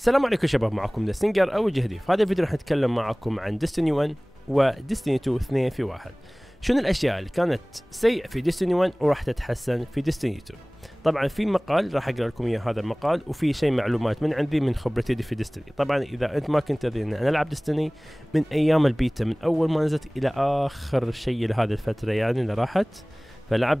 السلام عليكم شباب معكم ذا سينجر أو جهدي في هذا الفيديو راح نتكلم معكم عن Destiny 1 و Destiny 2 اثنين في واحد. شنو الأشياء اللي كانت سيئة في Destiny 1 وراح تتحسن في Destiny 2 طبعا في مقال راح أقرأ لكم إياه هذا المقال وفي شيء معلومات من عندي من خبرتي في Destiny طبعا إذا أنت ما كنت تدري إن أنا ألعب Destiny من أيام البيتا من أول ما نزلت إلى آخر شيء لهذه الفترة يعني اللي راحت فلعب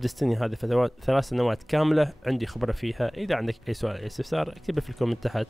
Destiny هذه فترات ثلاث سنوات كاملة عندي خبرة فيها. إذا عندك أي سؤال أي استفسار اكتبه في ال comment تحت.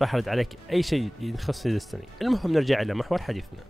راح أرد عليك أي شيء يخص Destiny المهم نرجع إلى محور حديثنا.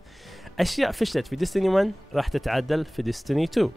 أشياء فشلت في Destiny 1 راح تتعدل في Destiny 2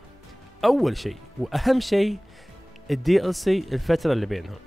أول شيء وأهم شيء ال DLC الفترة اللي بينهم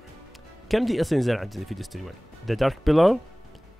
كم DLC نزل عندنا في Destiny 1 The Dark Below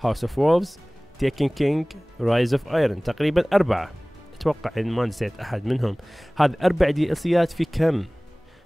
House of Wolves Taken King Rise of Iron تقريبا أربعة. أتوقع إن ما نسيت أحد منهم. هذه أربع DLC ات في كم؟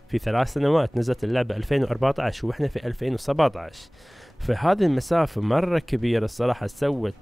في ثلاث سنوات نزلت اللعبة 2014 وإحنا في 2017 فهذه المسافة مرة كبيرة الصراحة سوت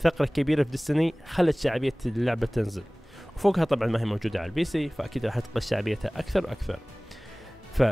ثقلة كبيرة في Destiny خلت شعبية اللعبة تنزل. وفوقها طبعا ما هي موجودة على ال PC فأكيد راح تقل شعبيتها أكثر وأكثر. ف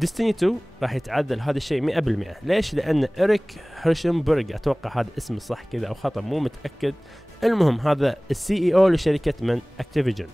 Destiny 2 راح يتعدل هذا الشيء 100% ليش؟ لأن Eric Hirshberg أتوقع هذا اسم صح كذا أو خطأ مو متأكد. المهم هذا ال CEO لشركة من Activision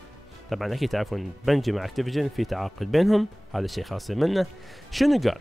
طبعا أكيد تعرفون Bungie مع Activision في تعاقد بينهم هذا الشيء خاص منه. شنو قال؟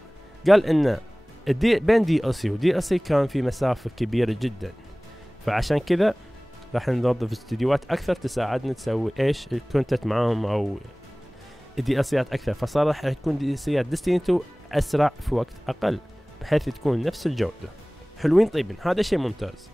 قال إن الدي بين DLC و DLC كان في مسافة كبيرة جدا. فعشان كذا راح نوظف استديوهات أكثر تساعدنا تسوي إيش؟ ال content معاهم أو ال DLC ات أكثر. فصار راح تكون DLC ات Destiny 2 أسرع في وقت أقل بحيث تكون نفس الجودة. حلوين طيبين هذا شيء ممتاز.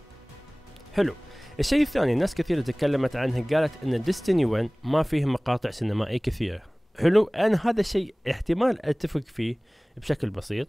حلو. الشيء الثاني الناس كثيرة تكلمت عنه قالت إن Destiny 1 ما فيه مقاطع سينمائية كثيرة. حلو أنا هذا الشيء احتمال أتفق فيه بشكل بسيط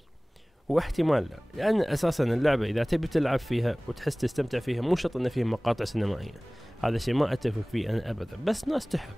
واحتمال لا. لأن أساسا اللعبة إذا تبي تلعب فيها وتحس تستمتع فيها مو شرط ان فيها مقاطع سينمائية. هذا الشيء ما أتفق فيه أنا ابدا. بس ناس تحب.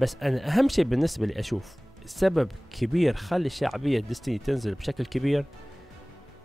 بس أنا أهم شيء بالنسبة لي أشوف سبب كبير خلي شعبيه ديستني تنزل بشكل كبير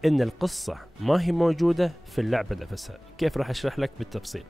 إن القصة ما هي موجودة في اللعبة نفسها كيف راح أشرح لك بالتفصيل؟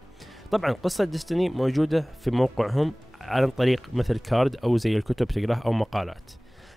طبعا قصة Destiny موجودة في موقعهم عن طريق مثل card أو زي الكتب تقرأها أو مقالات.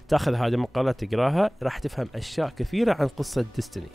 تأخذ هذه المقالات تقرأها راح تفهم أشياء كثيرة عن قصة Destiny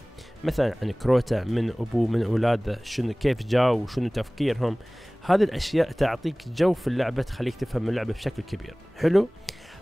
مثلا عن Crota من ابوه من اولاده شنو كيف جاء وشنو تفكيرهم. هذه الأشياء تعطيك جو في اللعبة تخليك تفهم اللعبة بشكل كبير. حلو؟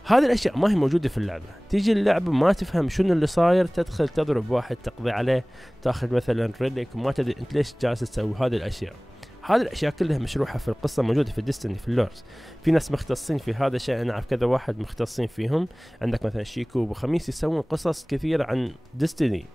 هذه الأشياء ما هي موجودة في اللعبة. تيجي اللعبة ما تفهم شنو اللي صاير تدخل تضرب واحد تقضي عليه تاخذ مثلا relic وما تدري أنت ليش جالس تسوي هذه الأشياء. هذه الأشياء كلها مشروحة في القصة موجودة في Destiny في ال lores في ناس مختصين في هذا الشيء أنا أعرف كذا واحد مختصين فيهم. عندك مثلا شيكو وخميس يسوون قصص كثيرة عن Destiny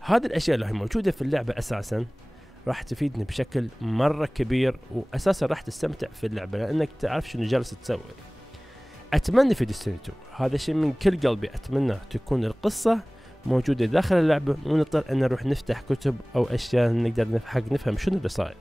هذه الأشياء اللي هي موجودة في اللعبة أساسا راح تفيدني بشكل مرة كبير واساسا راح تستمتع في اللعبة لأنك تعرف شنو جالس تسوي. أتمنى في Destiny 2 هذا الشيء من كل قلبي. أتمنى تكون القصة موجودة داخل اللعبة مو نضطر أن نروح نفتح كتب أو أشياء نقدر حق نفهم شنو اللي صاير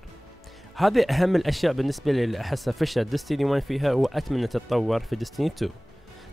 هذه أهم الأشياء بالنسبة لي اللي أحسها فشل Destiny 1 فيها وأتمنى تتطور في Destiny 2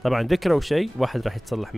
طبعا ذكروا شيء واحد راح يتصلح 100%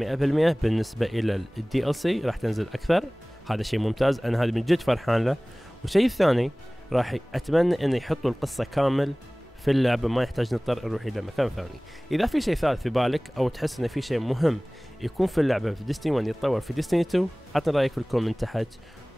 بالنسبة إلى ال DLC راح تنزل أكثر. هذا شيء ممتاز. أنا هذا من جد فرحان له. والشيء الثاني راح أتمنى إنه يحطوا القصة كامل في اللعبه ما يحتاج نضطر نروح إلى مكان ثاني. إذا في شيء ثالث في بالك أو تحس إنه في شيء مهم يكون في اللعبة في Destiny 1 يتطور في Destiny 2 عطنا رأيك في ال comment تحت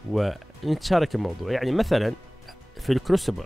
ونتشارك الموضوع. يعني مثلا في ال Crucible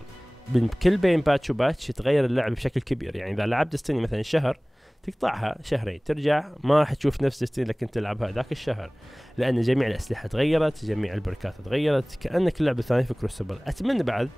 من كل بين patch و patch يتغير اللعب بشكل كبير. يعني إذا لعبت Destiny مثلا شهر تقطعها شهرين ترجع ما راح تشوف نفس Destiny اللي كنت تلعبها ذاك الشهر. لأن جميع الأسلحة تغيرت جميع ال perk ات تغيرت كأنك لعبه ثانية في Crucible أتمنى بعد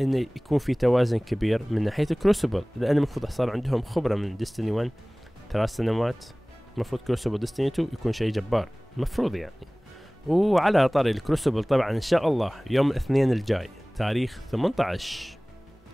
انه يكون في توازن كبير من ناحية ال Crucible لأن المفروض صار عندهم خبرة من Destiny 1 ثلاث سنوات. المفروض Crucible Destiny 2 يكون شيء جبار. المفروض يعني. وعلى طاري ال Crucible طبعا إن شاء الله يوم الاثنين الجاي تاريخ 18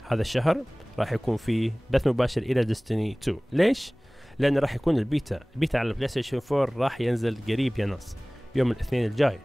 هذا الشهر راح يكون في بث مباشر إلى Destiny 2 ليش؟ لأن راح يكون ال beta. ال beta على ال PlayStation 4 راح ينزل قريب يا ناس يوم الاثنين الجاي.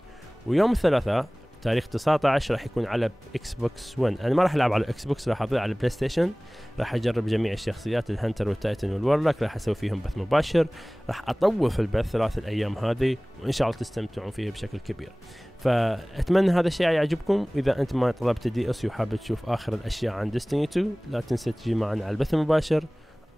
ويوم الثلاثاء تاريخ 19 راح يكون على Xbox 1 أنا ما راح ألعب على Xbox راح أضيع على ال PlayStation راح أجرب جميع الشخصيات ال Hunter وال Titan وال Warlock. راح أسوي فيهم بث مباشر. راح أطوف البث ثلاث الأيام هذه وإن شاء الله تستمتعون فيه بشكل كبير. فأتمنى هذا الشيء يعجبكم. إذا أنت ما طلبت دي اس وحابب تشوف آخر الأشياء عن Destiny 2 لا تنسى تجي معنا على البث المباشر.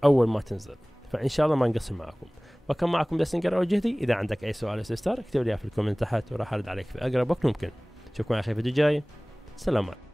أول ما تنزل. فإن شاء الله ما نقصر معكم. وكان معكم دستنجر أو جهدي إذا عندك أي سؤال استفسار اكتب لي في ال comment تحت وراح أرد عليك في أقرب وقت ممكن. اشوفكم على خير فيديو جاي سلام عليكم.